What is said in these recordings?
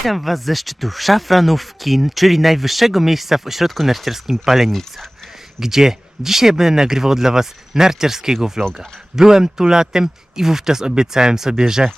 Witam Was ze szczytu Szafranówki, czyli najwyższego miejsca w ośrodku narciarskim Palenica, gdzie dzisiaj będę nagrywał dla Was narciarskiego vloga. Byłem tu latem i wówczas obiecałem sobie, że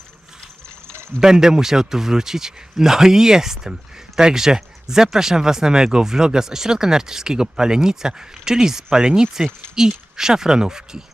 będę musiał tu wrócić. No i jestem. Także zapraszam Was na mojego vloga z ośrodka narciarskiego Palenica, czyli z Palenicy i Szafranówki.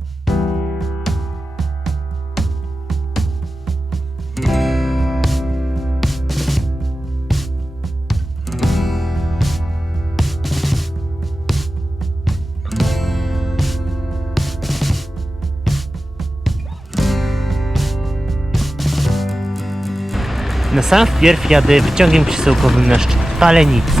Sam wpierw jadę wyciągiem krzesełkowym na szczyt Palenicy.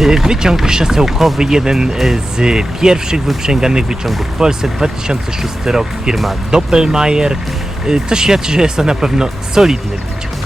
Y, Wyciąg krzesełkowy, jeden y, z pierwszych wyprzęganych wyciągów w Polsce, 2006 rok, firma Doppelmayr, y, co świadczy, że jest to na pewno solidny wyciąg.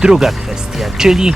Druga kwestia, czyli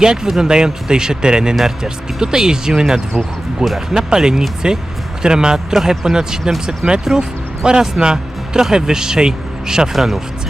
jak wyglądają tutejsze tereny narciarskie. Tutaj jeździmy na dwóch górach. Na Palenicy, która ma trochę ponad 700 metrów oraz na trochę wyższej Szafranówce.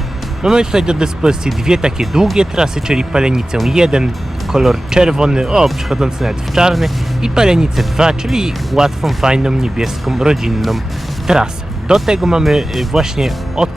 Mamy tutaj do dyspozycji dwie takie długie trasy, czyli Palenicę 1, kolor czerwony, o, przechodzący nawet w czarny i Palenicę 2, czyli łatwą, fajną, niebieską, rodzinną trasę. Do tego mamy y, właśnie od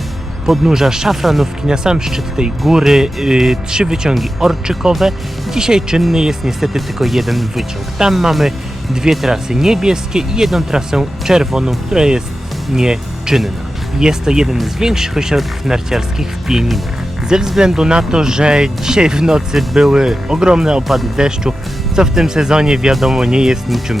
podnóża Szafranówki na sam szczyt tej góry y, trzy wyciągi orczykowe. Dzisiaj czynny jest niestety tylko jeden wyciąg. Tam mamy dwie trasy niebieskie i jedną trasę czerwoną, która jest nieczynna. Jest to jeden z większych ośrodków narciarskich w Pieninach. Ze względu na to, że dzisiaj w nocy były ogromne opady deszczu, co w tym sezonie wiadomo nie jest niczym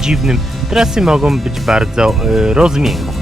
dziwnym, trasy mogą być bardzo y, rozmiękłe.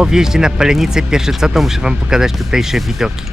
Po wjeździe na Palenicę pierwsze co to muszę wam pokazać tutejsze widoki.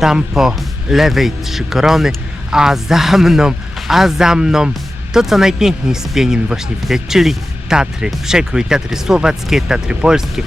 Tam po lewej trzy korony, a za mną, a za mną to co najpiękniej z Pienin właśnie widać, czyli Tatry, przekrój Tatry słowackie, Tatry polskie.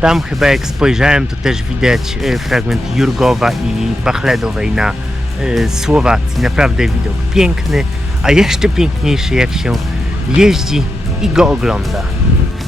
Tam chyba jak spojrzałem to też widać e, fragment Jurgowa i Bachledowej na e, Słowacji. Naprawdę widok piękny, a jeszcze piękniejszy jak się jeździ i go ogląda.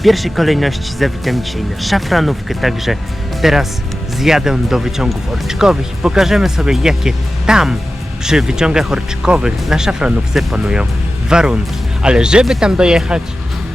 Pierwszej kolejności zawitam dzisiaj na szafranówkę, także teraz zjadę do wyciągów orczykowych i pokażemy sobie jakie tam przy wyciągach orczykowych na szafranówce panują warunki. Ale żeby tam dojechać,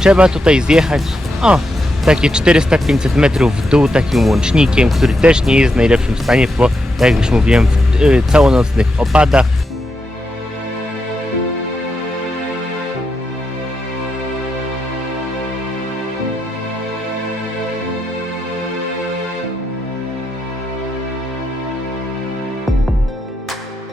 trzeba tutaj zjechać o takie 400-500 metrów w dół takim łącznikiem, który też nie jest w najlepszym stanie, bo tak jak już mówiłem w y, całonocnych opadach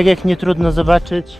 Tak jak nie trudno zobaczyć,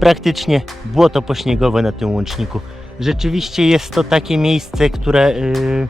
praktycznie błoto pośniegowe na tym łączniku. Rzeczywiście jest to takie miejsce, które yy,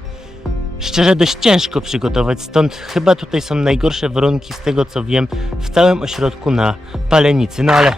szczerze dość ciężko przygotować, stąd chyba tutaj są najgorsze warunki z tego co wiem w całym ośrodku na Palenicy. No ale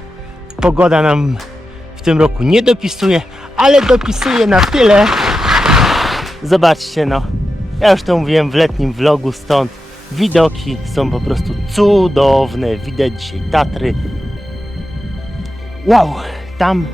pogoda nam w tym roku nie dopisuje, ale dopisuje na tyle. Zobaczcie no, ja już to mówiłem w letnim vlogu, stąd widoki są po prostu cudowne. Widać dzisiaj Tatry. Wow, tam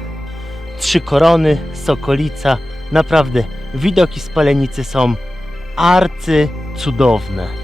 trzy korony, Sokolica. Naprawdę widoki z Palenicy są arcy cudowne.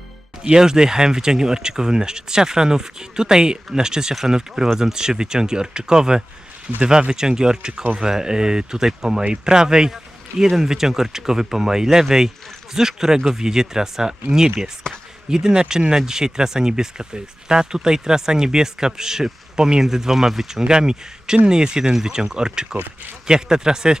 Ja już dojechałem wyciągiem orczykowym na szczyt szafranówki. Tutaj na szczyt szafranówki prowadzą trzy wyciągi orczykowe, dwa wyciągi orczykowe y, tutaj po mojej prawej i jeden wyciąg orczykowy po mojej lewej, wzdłuż którego wiedzie trasa niebieska. Jedyna czynna dzisiaj trasa niebieska to jest ta tutaj trasa niebieska przy, pomiędzy dwoma wyciągami. Czynny jest jeden wyciąg orczykowy. Jak ta trasa jest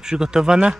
przygotowana?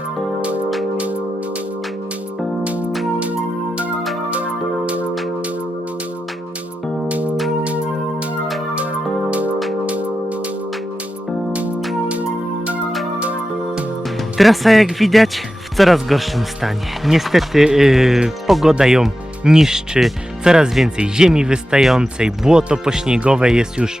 Trasa jak widać w coraz gorszym stanie. Niestety yy, pogoda ją niszczy, coraz więcej ziemi wystającej, błoto pośniegowe jest już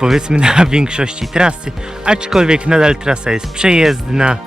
powiedzmy na większości trasy, aczkolwiek nadal trasa jest przejezdna,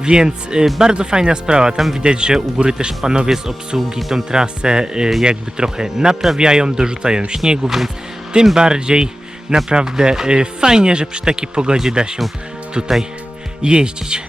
więc y, bardzo fajna sprawa. Tam widać, że u góry też panowie z obsługi tą trasę y, jakby trochę naprawiają, dorzucają śniegu, więc tym bardziej naprawdę y, fajnie, że przy takiej pogodzie da się tutaj jeździć.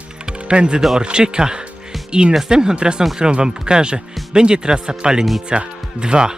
Pędzę do Orczyka i następną trasą, którą Wam pokażę, będzie trasa Palenica 2.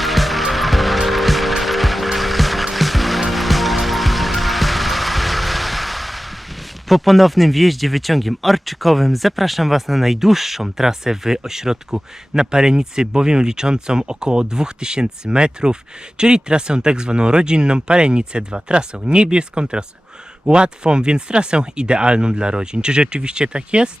Po ponownym wjeździe wyciągiem orczykowym zapraszam Was na najdłuższą trasę w ośrodku na Palenicy, bowiem liczącą około 2000 metrów, czyli trasę tak zwaną rodzinną Palenicę 2, trasę niebieską, trasę łatwą, więc trasę idealną dla rodzin. Czy rzeczywiście tak jest?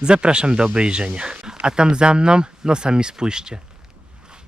Zapraszam do obejrzenia. A tam za mną, no sami spójrzcie.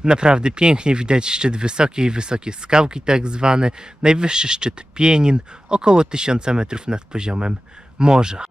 Naprawdę pięknie widać szczyt wysokiej, wysokie skałki tak zwane. Najwyższy szczyt Pienin, około 1000 metrów nad poziomem morza.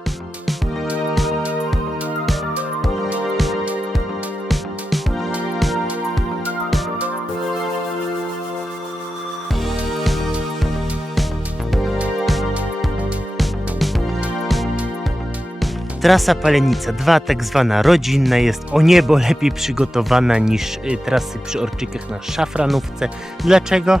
Trasa Palenica 2, tak zwana rodzinna, jest o niebo lepiej przygotowana niż y, trasy przy Orczykach na Szafranówce. Dlaczego?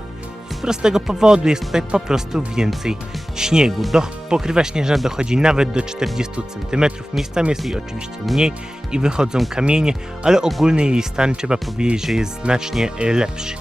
Z prostego powodu, jest tutaj po prostu więcej śniegu. Do, pokrywa śnieżna dochodzi nawet do 40 cm. Miejscami jest jej oczywiście mniej i wychodzą kamienie, ale ogólny jej stan trzeba powiedzieć, że jest znacznie y, lepszy.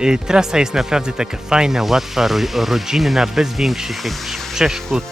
Y, Trasa jest naprawdę taka fajna, łatwa, ro, rodzinna, bez większych jakichś przeszkód,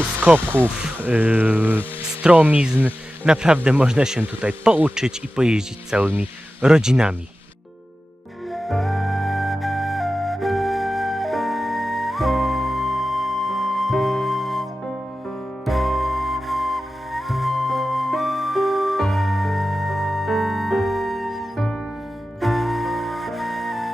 uskoków, y, stromizn. Naprawdę można się tutaj pouczyć i pojeździć całymi rodzinami.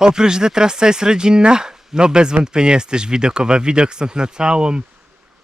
Oprócz, że trasa jest rodzinna, no bez wątpienia jest też widokowa. Widok stąd na całą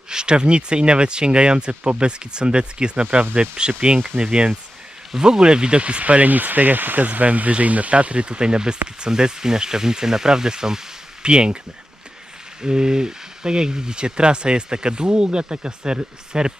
Szczawnicę i nawet sięgający po Beskid Sądecki jest naprawdę przepiękny, więc w ogóle widoki z Palenicy, tak jak pokazywałem wyżej na Tatry, tutaj na Beskid Sądecki, na Szczawnicę naprawdę są piękne. Yy, tak jak widzicie, trasa jest taka długa, taka ser,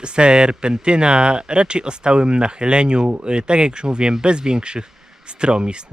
serpentyna, raczej o stałym nachyleniu, yy, tak jak już mówiłem, bez większych stromizn.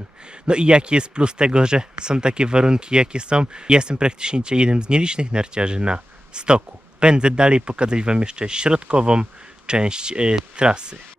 No i jaki jest plus tego, że są takie warunki, jakie są? Jestem praktycznie jednym z nielicznych narciarzy na stoku. Będę dalej pokazać Wam jeszcze środkową część y, trasy.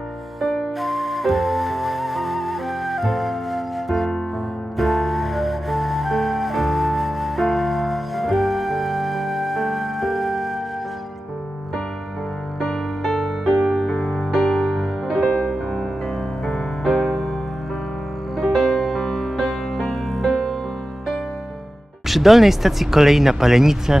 Przy dolnej stacji kolei na Palenice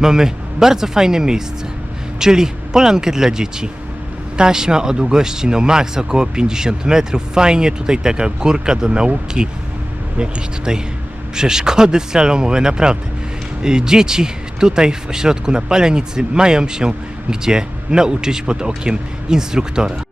mamy bardzo fajne miejsce, czyli polankę dla dzieci. Taśma o długości no max około 50 metrów. Fajnie, tutaj taka górka do nauki. Jakieś tutaj przeszkody slalomowe, naprawdę. Y, Dzieci tutaj w ośrodku na Palenicy mają się gdzie nauczyć pod okiem instruktora.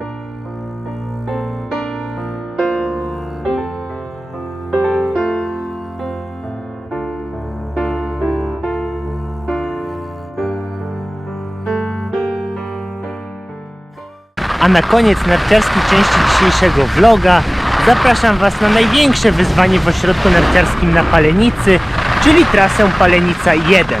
A na koniec narciarskiej części dzisiejszego vloga zapraszam Was na największe wyzwanie w ośrodku narciarskim na Palenicy, czyli trasę Palenica 1.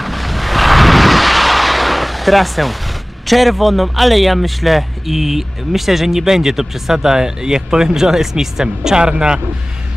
Trasę czerwoną, ale ja myślę i myślę, że nie będzie to przesada, jak powiem, że ona jest miejscami czarna.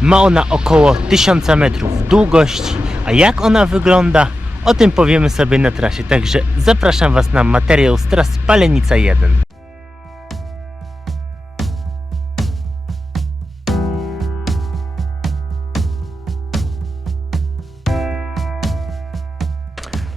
Ma ona około 1000 metrów długości, a jak ona wygląda, o tym powiemy sobie na trasie. Także zapraszam Was na materiał z trasy Palenica 1.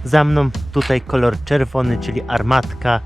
Za mną tutaj kolor czerwony, czyli armatka.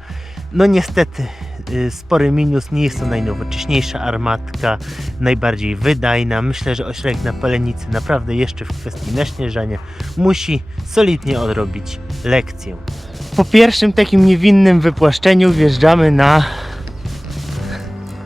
No niestety y, spory minus, nie jest to najnowocześniejsza armatka, najbardziej wydajna. Myślę, że ośrodek na Palenicy naprawdę jeszcze w kwestii naśnieżania musi solidnie odrobić lekcję. Po pierwszym takim niewinnym wypłaszczeniu wjeżdżamy na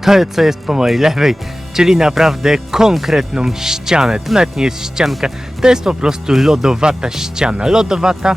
to, co jest po mojej lewej, czyli naprawdę konkretną ścianę. To nawet nie jest ścianka, to jest po prostu lodowata ściana. Lodowata,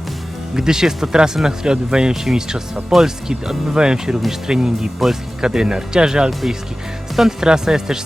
gdyż jest to trasa, na której odbywają się Mistrzostwa Polski, odbywają się również treningi polskich kadry narciarzy alpejskich. Stąd trasa jest też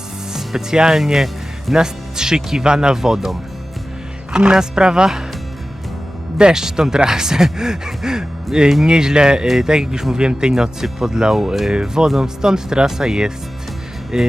specjalnie nastrzykiwana wodą. Inna sprawa, deszcz tą trasę. Y, Nieźle, y, tak jak już mówiłem, tej nocy podlał y, wodą, stąd trasa jest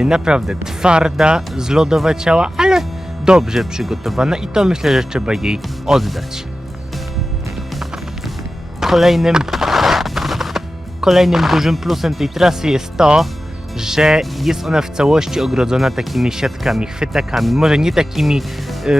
naprawdę twarda, zlodowaciała, ale dobrze przygotowana i to myślę, że trzeba jej oddać. Kolejnym kolejnym dużym plusem tej trasy jest to, że jest ona w całości ogrodzona takimi siatkami, chwytakami, może nie takimi yy,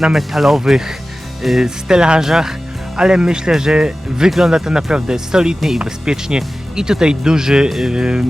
na metalowych yy, stelażach, ale myślę, że wygląda to naprawdę solidnie i bezpiecznie i tutaj duży yy,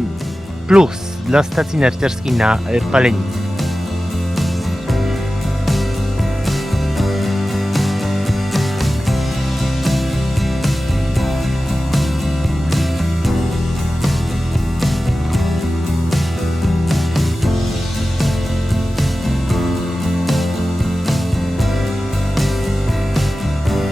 plus dla stacji narciarskiej na yy, Palenicy.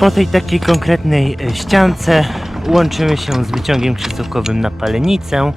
Po tej takiej konkretnej e, ściance łączymy się z wyciągiem krzesełkowym na Palenicę,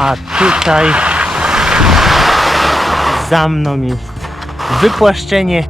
a tutaj za mną jest wypłaszczenie